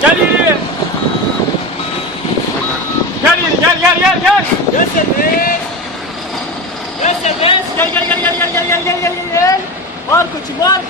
Gel yürü. Gel yürü gel gel gel gel. Gel serbest. Gel serbest. Gel gel gel gel gel gel gel gel gel gel. Var koçum var.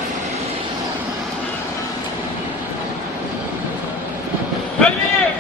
Gel yürü.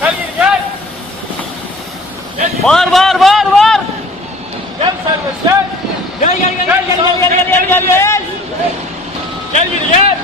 Gel yürü gel. Gel. Var var var var. Gel yürü gel.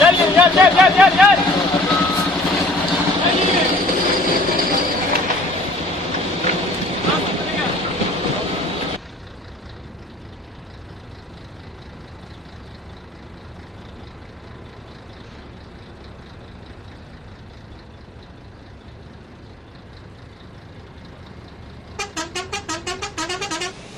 Gel yürü gel gel gel gel gel. Gel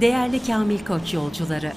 Değerli Kamil Koç yolcuları,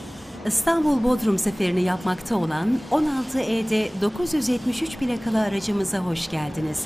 İstanbul Bodrum seferini yapmakta olan 16 ED 973 plakalı aracımıza hoş geldiniz.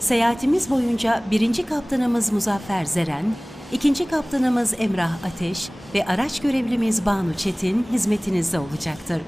Seyahatimiz boyunca birinci kaptanımız Muzaffer Zeren, ikinci kaptanımız Emrah Ateş ve araç görevlimiz Banu Çetin hizmetinizde olacaktır.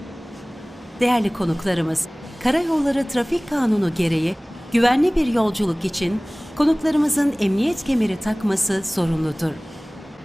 Değerli konuklarımız, Karayolları Trafik Kanunu gereği güvenli bir yolculuk için konuklarımızın emniyet kemeri takması zorunludur.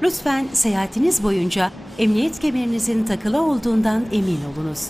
Lütfen seyahatiniz boyunca emniyet kemerinizin takılı olduğundan emin olunuz.